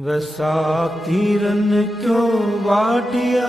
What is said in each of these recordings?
ਵਸਾ ਕੀਰਨ ਕਿਉ ਵਾਟਿਆ?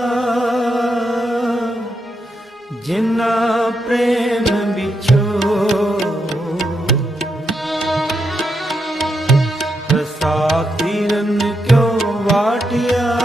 ਜਿਨਾ ਪ੍ਰੇਮ ਵਿਛੋ। ਵਸਾ ਕੀਰਨ ਕਿਉ ਵਾਟਿਆ?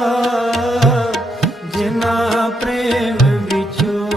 ਜਿਨਾ ਪ੍ਰੇਮ ਵਿਛੋ।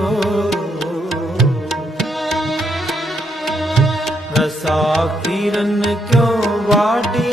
ਰਸਾ ਕੀਰਨ ਕਿਉ ਵਾਟਿਆ?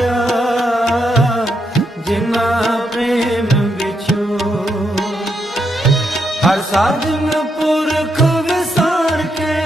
ਸਾਜਨ ਪੁਰਖ ਵਿਸਾਰ ਕੇ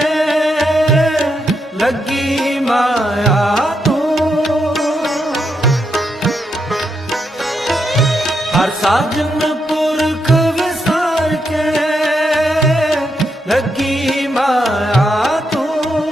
ਲੱਗੀ ਮਾਇਆ ਤੂੰ। ਹਰ ਸਾਜਨ ਪੁਰਖ ਵਿਸਾਰ ਕੇ ਲੱਗੀ ਮਾਇਆ ਤੂੰ।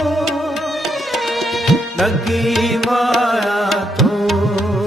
ਲੱਗੀ ਮਾਇਆ ਤੂੰ।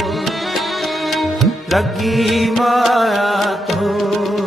ਲੱਗੀ ਮਾਇਆ ਤੂੰ।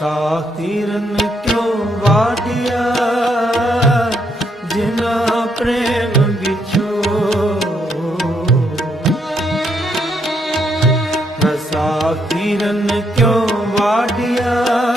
ਰਸਾ ਤੀਰਨ ਕਿਉ ਵਾਡਿਆ ਜਿਨਾ ਪ੍ਰੇਮ ਵਿਛੋ। ਰਸਾ ਤੀਰਨ ਕਿਉ ਵਾਡਿਆ